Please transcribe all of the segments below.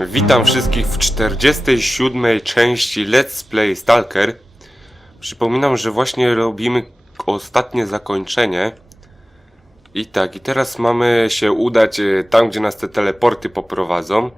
Witam wszystkich w 47 części Let's Play Stalker. Przypominam, że właśnie robimy ostatnie zakończenie. I tak, i teraz mamy się udać e, tam, gdzie nas te teleporty poprowadzą.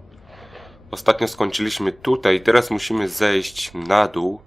Ostatnio skończyliśmy tutaj, teraz musimy zejść na dół.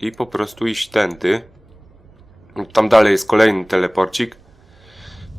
I po prostu iść tędy. Tam dalej jest kolejny teleporcik.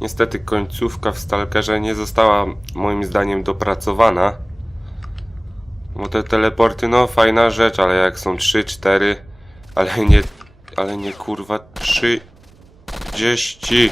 Niestety końcówka w Stalkerze nie została moim zdaniem dopracowana. Bo te teleporty, no fajna rzecz, ale jak są 3, 4, ale nie, ale nie kurwa 30.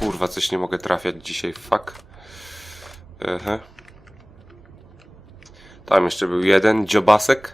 Kurwa, coś nie mogę trafiać dzisiaj, fuck. Ehe. Tam jeszcze był jeden dziobasek.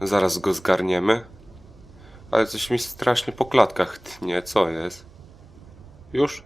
Zaraz go zgarniemy. Ale coś mi strasznie po klatkach tnie, co jest? Już?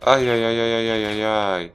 Ajajajajajajajaj.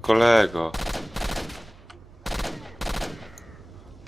Kolego.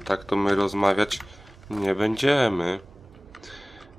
Tak to my rozmawiać nie będziemy.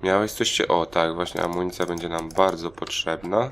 Miałeś coś się... O tak, właśnie amunicja będzie nam bardzo potrzebna.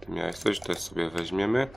Ty miałeś coś, to sobie weźmiemy.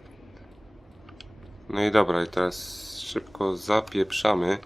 No i dobra, i teraz szybko zapieprzamy.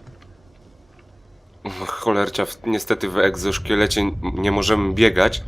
Cholercia, niestety w egzoszkielecie nie możemy biegać.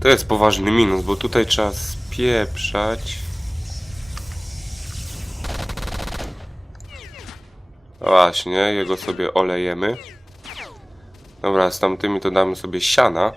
To jest poważny minus, bo tutaj trzeba spieprzać. Właśnie, jego sobie olejemy. Dobra, z tamtymi to damy sobie siana.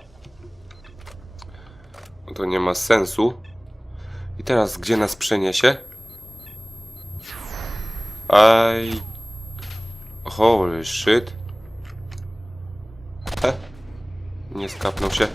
To nie ma sensu. I teraz gdzie nas przeniesie? Aj. Holy shit. E? Nie skapnął się.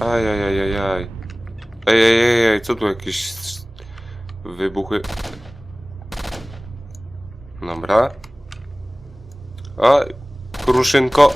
Ajajajajaj. Ej, ej, ej, co tu jakieś wybuchy? Dobra. A, kruszynko.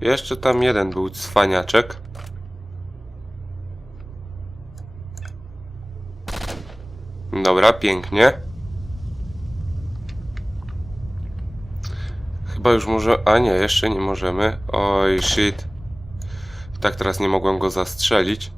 Jeszcze tam jeden był cwaniaczek. Dobra, pięknie. Chyba już może... A nie, jeszcze nie możemy. Oj, shit. Tak teraz nie mogłem go zastrzelić.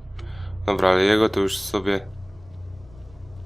Dobra, ale jego to już sobie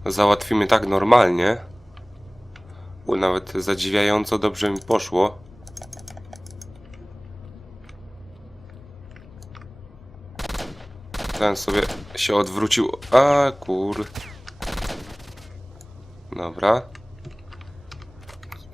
załatwimy tak normalnie. Bo nawet zadziwiająco dobrze mi poszło. Ten sobie się odwrócił. A kur... Dobra.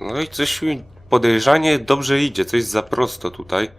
No i coś mi podejrzanie dobrze idzie, coś za prosto tutaj.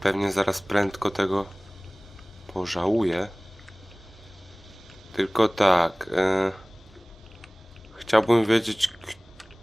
Pewnie zaraz prędko tego pożałuję. Tylko tak. E, chciałbym wiedzieć,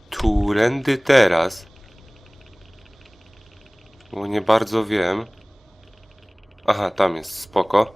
którędy teraz. Bo nie bardzo wiem. Aha, tam jest, spoko.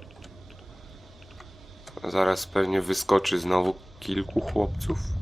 Zaraz pewnie wyskoczy znowu kilku chłopców.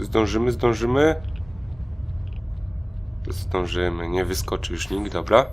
Czy zdążymy? Zdążymy? Zdążymy. Nie wyskoczy już nikt, dobra.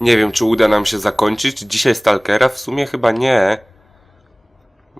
Nie wiem, czy uda nam się zakończyć dzisiaj Stalkera. W sumie chyba nie.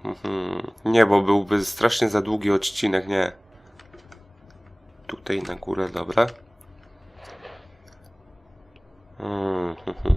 Mhm. Nie, bo byłby strasznie za długi odcinek, nie. Tutaj na górę, dobra. Mhm.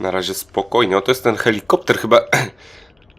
Na razie spokojnie. O, to jest ten helikopter chyba.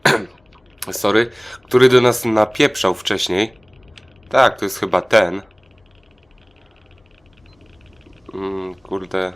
Sorry. Który do nas napieprzał wcześniej. Tak, to jest chyba ten. Mm, kurde.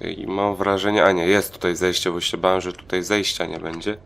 I mam wrażenie. A nie, jest tutaj zejście, bo się bałem, że tutaj zejścia nie będzie.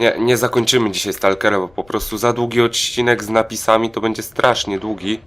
Nie, nie zakończymy dzisiaj Stalkera, bo po prostu za długi odcinek z napisami to będzie strasznie długi.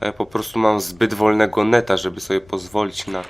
Ja po prostu mam zbyt wolnego neta, żeby sobie pozwolić na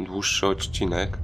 dłuższy odcinek.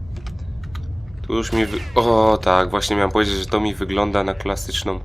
Tu już mi wy... O tak, właśnie miałem powiedzieć, że to mi wygląda na klasyczną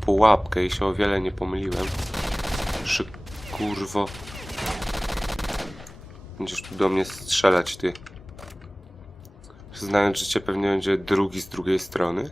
pułapkę i się o wiele nie pomyliłem. Szy... kurwo. Będziesz tu do mnie strzelać, ty. Znając życie pewnie będzie drugi z drugiej strony.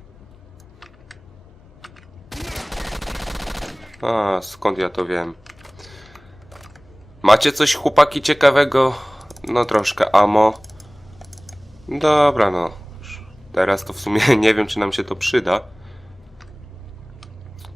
A, skąd ja to wiem? Macie coś chłopaki ciekawego? No troszkę amo. Dobra no. Teraz to w sumie nie wiem, czy nam się to przyda.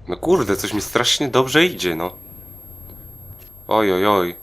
No kurde, coś mi strasznie dobrze idzie, no. Oj, oj, oj.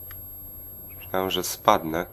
Myślałem, że spadnę.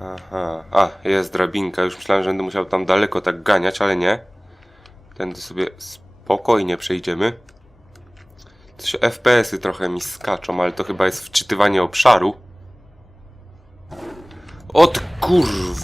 Aha, a, jest drabinka. Już myślałem, że będę musiał tam daleko tak ganiać, ale nie. Tędy sobie spokojnie przejdziemy. Coś FPS-y trochę mi skaczą, ale to chyba jest wczytywanie obszaru. Od kurw...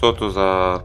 Co to za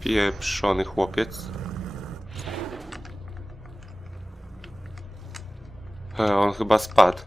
pieprzony chłopiec? E, on chyba spadł.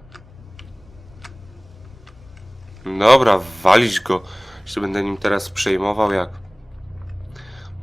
Dobra, walić go. Jeszcze będę nim teraz przejmował jak.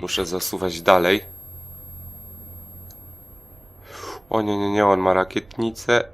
Muszę zasuwać dalej. O nie, nie, nie, on ma rakietnicę.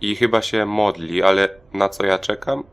I chyba się modli, ale na co ja czekam?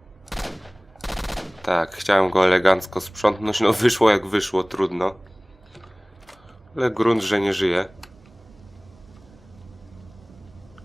Tak, chciałem go elegancko sprzątnąć, no wyszło jak wyszło, trudno. Ale grunt, że nie żyje.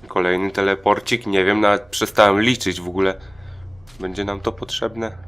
Kolejny teleporcik, nie wiem, nawet przestałem liczyć w ogóle. Będzie nam to potrzebne?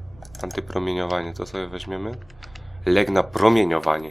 Antypromieniowanie, to sobie weźmiemy. Leg na promieniowanie.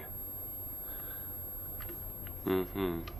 Mhm.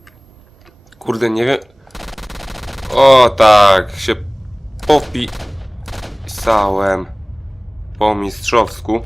Kurde, nie wiem. O tak, się popisałem po mistrzowsku.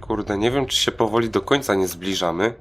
Kurde, nie wiem, czy się powoli do końca nie zbliżamy.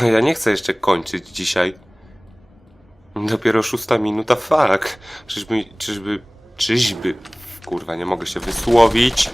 Ja nie chcę jeszcze kończyć dzisiaj. Dopiero szósta minuta, fuck. Czyżby, czyżby, czyżby, kurwa, nie mogę się wysłowić.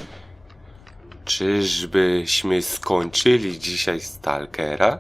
Czyżbyśmy skończyli dzisiaj Stalkera?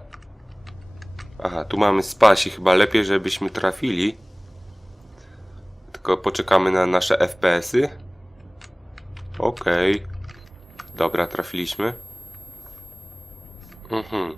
Aha, tu mamy spasi, chyba lepiej, żebyśmy trafili. Tylko poczekamy na nasze FPS-y. Okej. Dobra, trafiliśmy. Mhm.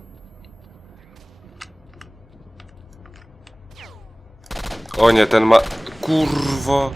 O nie, ten ma... Kurwo!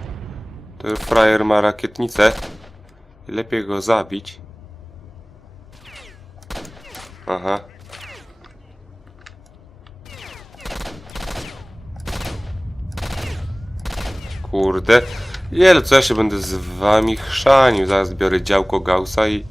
Ten frajer ma rakietnicę. Lepiej go zabić. Aha. Kurde. Jelo, co ja się będę z wami chrzanił? Zaraz biorę działko Gaussa i...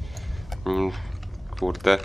Mm, kurde.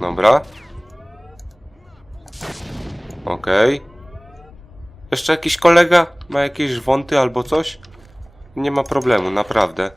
Dobra. Okej. Jeszcze jakiś kolega ma jakieś wąty albo coś? Nie ma problemu, naprawdę.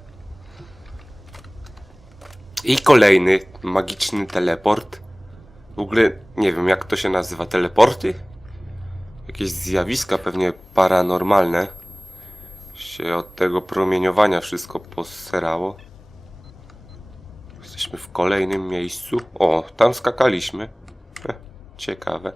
I kolejny magiczny teleport. W ogóle nie wiem jak to się nazywa. Teleporty? Jakieś zjawiska pewnie paranormalne. Się od tego promieniowania wszystko poserało. Jesteśmy w kolejnym miejscu. O, tam skakaliśmy. Heh, ciekawe.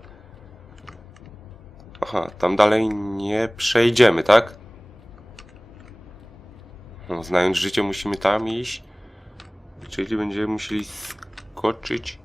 Aha, tam dalej nie przejdziemy, tak? No, znając życie musimy tam iść. Czyli będziemy musieli skoczyć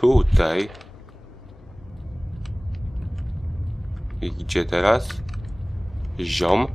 tutaj. I gdzie teraz? Ziom.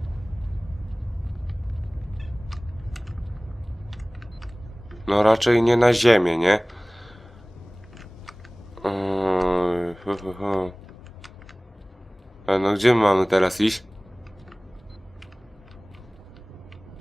No raczej nie na ziemię, nie? A no gdzie my mamy teraz iść?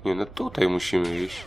Nie no tutaj musimy iść.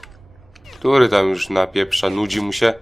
Który tam już napieprza, nudzi mu się?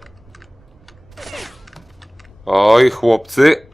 Oj, chłopcy.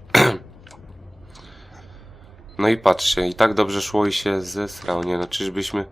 No i patrzcie, i tak dobrze szło i się zesrał. Nie no, czyżbyśmy...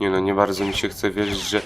Nie no, nie bardzo mi się chce wierzyć, że...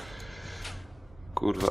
Kurwa.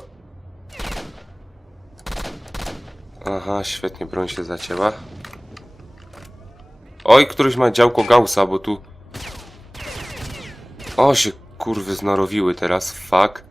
Aha, świetnie, broń się zacięła. Oj, któryś ma działko Gaussa, bo tu... O, się kurwy znorowiły teraz, fuck.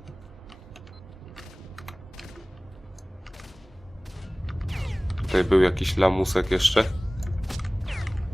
Tutaj był jakiś lamusek jeszcze.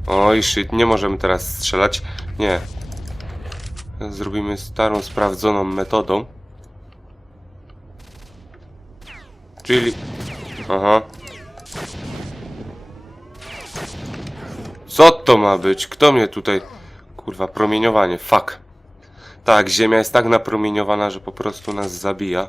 Oj, shit, nie możemy teraz strzelać. Nie. Zrobimy starą, sprawdzoną metodą. Czyli... Aha. Co to ma być? Kto mnie tutaj... Kurwa, promieniowanie, fuck. Tak, ziemia jest tak napromieniowana, że po prostu nas zabija.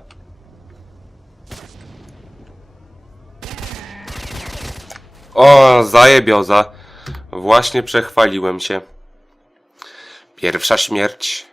O, zajebioza. Właśnie przechwaliłem się. Pierwsza śmierć.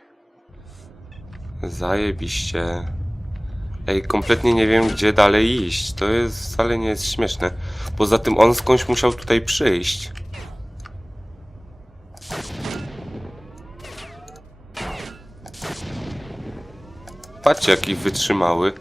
Zajebiście. Ej, kompletnie nie wiem, gdzie dalej iść. To jest wcale nie jest śmieszne. Poza tym on skądś musiał tutaj przyjść. Patrzcie, jaki wytrzymały.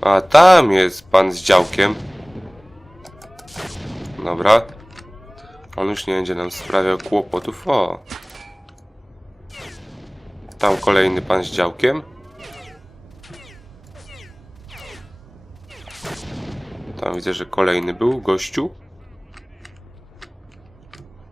A tam jest pan z działkiem. Dobra. On już nie będzie nam sprawiał kłopotów. O. Tam kolejny pan z działkiem. Tam widzę, że kolejny był gościu.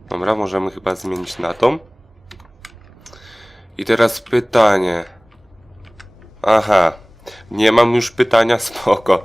Dobra, możemy chyba zmienić na tą. I teraz pytanie. Aha. Nie mam już pytania, spoko.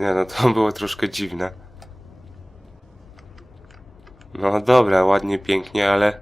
Nie no, to było troszkę dziwne. No dobra, ładnie, pięknie, ale...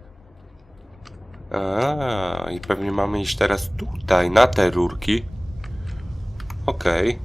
A, i pewnie mamy iść teraz tutaj, na te rurki. Okej.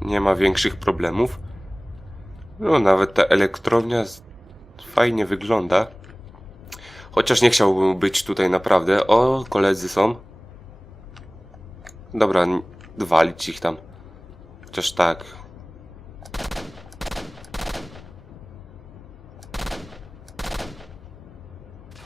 Nie ma większych problemów. No, nawet ta elektrownia fajnie wygląda. Chociaż nie chciałbym być tutaj naprawdę. O, koledzy są. Dobra, walić ich tam. Chociaż tak.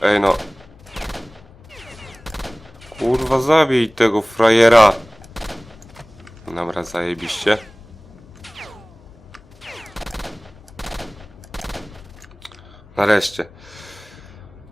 Ej no. Kurwa, zabij tego frajera. Dobra, zajebiście. Nareszcie.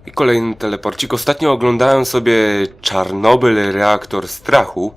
I kolejny teleporcik. Ostatnio oglądałem sobie Czarnobyl Reaktor Strachu.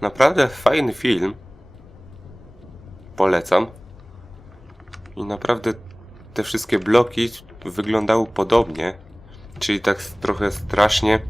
Naprawdę fajny film. Polecam. I naprawdę te wszystkie bloki wyglądały podobnie. Czyli tak trochę strasznie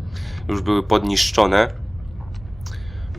już były podniszczone.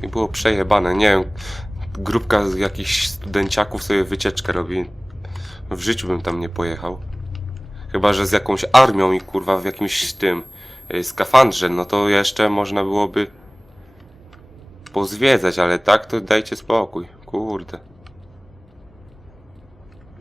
I było przejebane. Nie wiem, grupka z jakichś studenciaków sobie wycieczkę robi. W życiu bym tam nie pojechał. Chyba, że z jakąś armią i kurwa w jakimś tym y, skafandrze, no to jeszcze można byłoby pozwiedzać, ale tak to dajcie spokój. Kurde.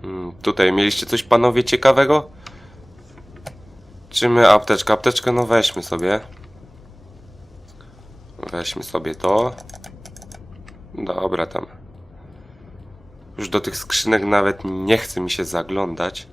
Hmm, tutaj mieliście coś panowie ciekawego? Czy my apteczkę? Apteczkę no weźmy sobie. Weźmy sobie to. Dobra tam. Już do tych skrzynek nawet nie chce mi się zaglądać.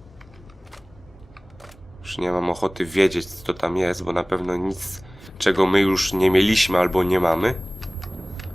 Już nie mam ochoty wiedzieć, co tam jest, bo na pewno nic, czego my już nie mieliśmy albo nie mamy.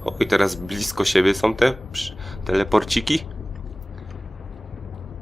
O, i teraz blisko siebie są te teleporciki.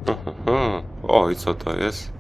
Mhm. Oj, co to jest?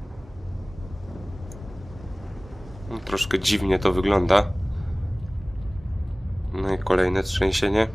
No, Troszkę dziwnie to wygląda. No i kolejne trzęsienie.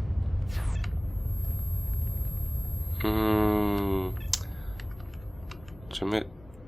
Hmm. Czy my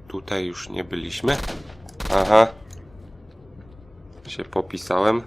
tutaj już nie byliśmy? Aha. Się popisałem.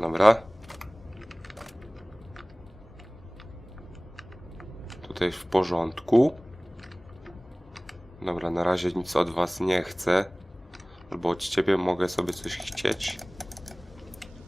Dobra. Tutaj w porządku. Dobra, na razie nic od was nie chcę. Albo od ciebie mogę sobie coś chcieć.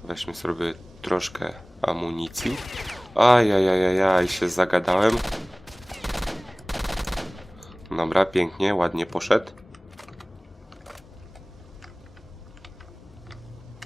Weźmy sobie troszkę amunicji. Ajajajajaj, się zagadałem. Dobra, pięknie, ładnie poszedł.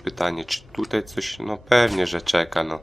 Pytanie, czy tutaj coś... No pewnie, że czeka, no.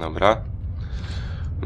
Dobra.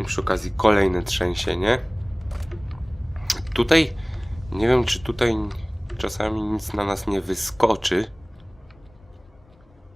I przy okazji kolejne trzęsienie. Tutaj... Nie wiem, czy tutaj czasami nic na nas nie wyskoczy.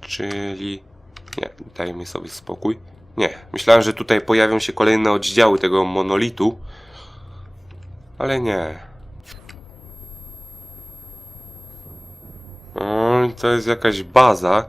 Czyli... Nie, dajmy sobie spokój. Nie, myślałem, że tutaj pojawią się kolejne oddziały tego monolitu. Ale nie. O, to jest jakaś baza.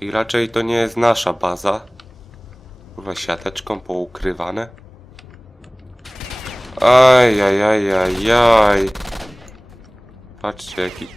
I raczej to nie jest nasza baza. Chyba siateczką poukrywane. Aj, aj, aj, aj, aj. Patrzcie jaki...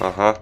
Aha.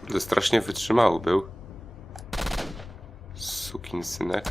Kurde, strasznie wytrzymały był. sukinsynek.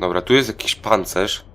Dobra, tu jest jakiś pancerz.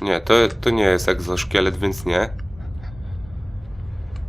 Nie, to, to nie jest egzoszkielet, więc nie.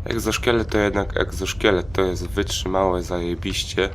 Egzoszkielet to jednak egzoszkielet, to jest wytrzymałe zajebiście.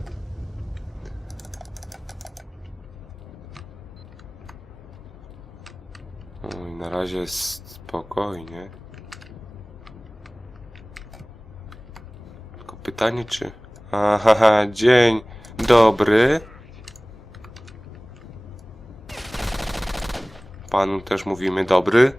Oj, na razie jest spokojnie. Tylko pytanie, czy... Aha, dzień dobry. Panu też mówimy dobry.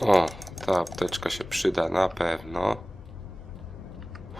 O, ta apteczka się przyda na pewno.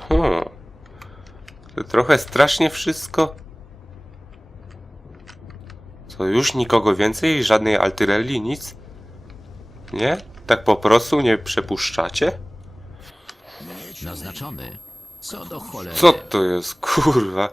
Hmm. To trochę strasznie wszystko. Co, już nikogo więcej? Żadnej altyrelli? Nic? Nie? Tak po prostu nie przepuszczacie? Naznaczony. Co do cholery. Co to jest? Kurwa.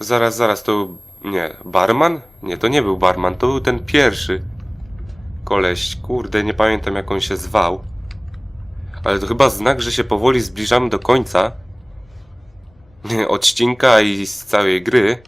Zaraz, zaraz, to... Nie, barman? Nie, to nie był barman, to był ten pierwszy. Koleś, kurde, nie pamiętam jak on się zwał. Ale to chyba znak, że się powoli zbliżamy do końca. Odcinka i z całej gry.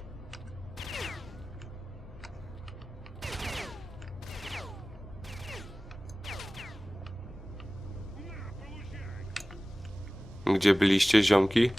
Gdzie byliście, ziomki?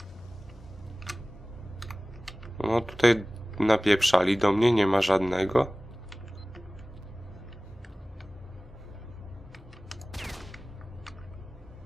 No tutaj napieprzali do mnie, nie ma żadnego.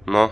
No.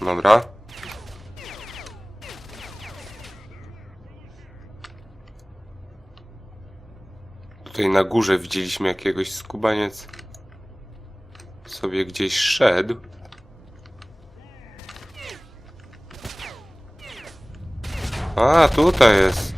Dobra. Tutaj na górze widzieliśmy jakiegoś skubaniec. Sobie gdzieś szedł. A, tutaj jest.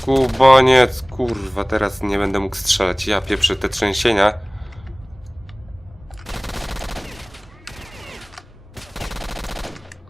Skubaniec, kurwa, teraz nie będę mógł strzelać. Ja pieprzę te trzęsienia.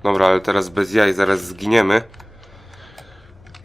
Dobra, ale teraz bez jaj, zaraz zginiemy.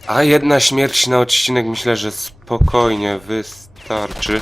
A jedna śmierć na odcinek myślę, że spokojnie wystarczy.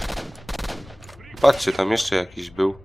Patrzcie, tam jeszcze jakiś był.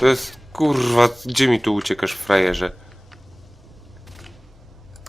To jest, kurwa, gdzie mi tu uciekasz, frajerze?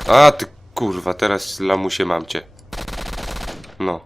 A ty kurwa, teraz lamusie mam cię. No.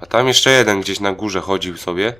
A tam jeszcze jeden gdzieś na górze chodził sobie.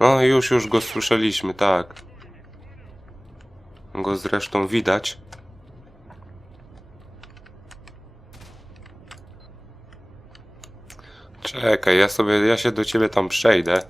No już, już go słyszeliśmy, tak. Go zresztą widać. Czekaj, ja sobie, ja się do ciebie tam przejdę.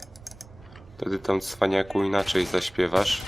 Wtedy tam cwaniaku inaczej zaśpiewasz.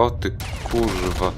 O ty kurwa.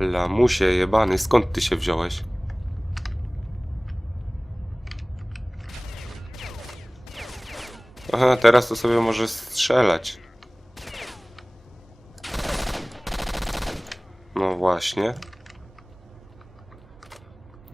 Lamusie jebany, skąd ty się wziąłeś? Aha, teraz to sobie może strzelać. No właśnie.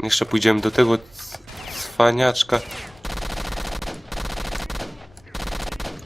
Jeszcze pójdziemy do tego cwaniaczka.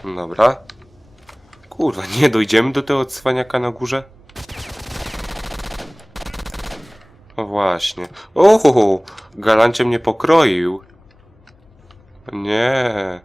Dobra. Kurwa, nie dojdziemy do tego cwaniaka na górze? No właśnie. Oho, galancie mnie pokroił. Nie.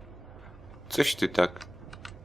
Coś ty tak.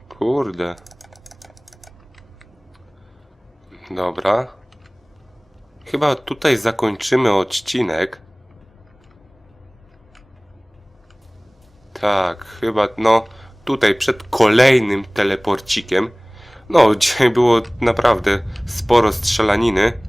Kurde. Dobra. Chyba tutaj zakończymy odcinek. Tak, chyba no tutaj przed kolejnym teleporcikiem. No, dzisiaj było naprawdę sporo strzelaniny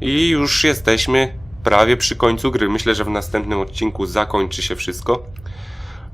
i już jesteśmy prawie przy końcu gry. Myślę, że w następnym odcinku zakończy się wszystko.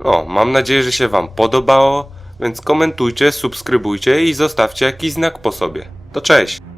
No, mam nadzieję, że się Wam podobało, więc komentujcie, subskrybujcie i zostawcie jakiś znak po sobie. To cześć!